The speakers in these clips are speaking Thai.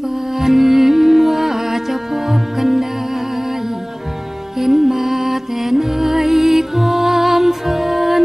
ฝันว่าจะพบกันได้ เห็นมาแต่ในความฝัน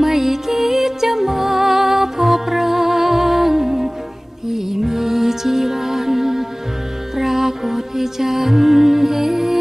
ไม่คิดจะมาพบร่างที่มีชีวัน ปรากฏให้ฉันเห็น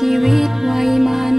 ชีวิตไว้มัน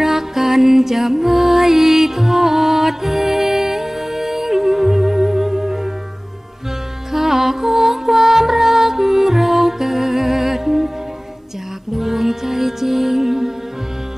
รักกันจะไม่ทอดทิ้งค่าของความรักเราเกิด จากดวงใจจริง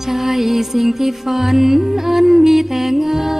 ใช่สิ่งที่ฝันอันมีแต่เงา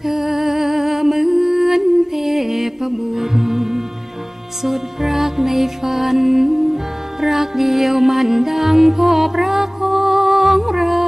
เธอเหมือนเทพบุตร สุดรักในฝัน รักเดียวมันดังพบรักของเรา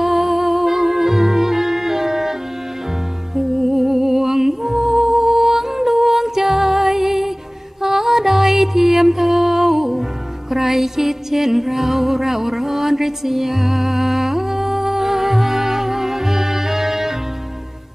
ห่วงห่วงดวงใจหาใดเทียมเท่า ใครคิดเช่นเราเราร้อนริษยา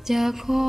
จะขอ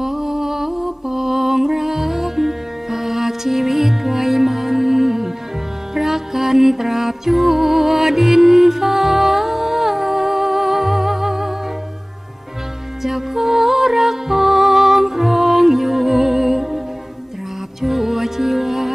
ปองรักฝากชีวิตไว้ กันตราบชั่วดินฟ้า จะขอรักปองครองอยู่ ตราบชั่วชีวา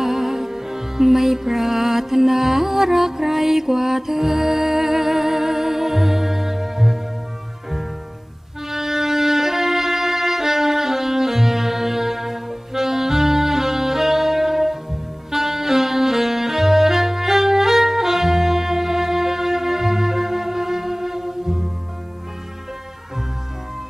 ไม่ปรารถนารักใครกว่าเธอ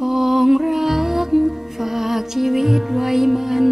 ปองรัก ฝากชีวิตไว้มัน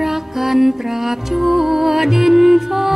รักกันตราบชั่วดินฟ้า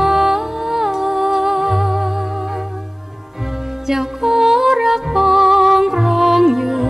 จะขอรักปองครองอยู่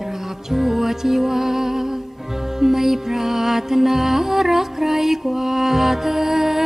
ตราบชั่วชีวา ไม่ปรารถนารักใครกว่าเธอ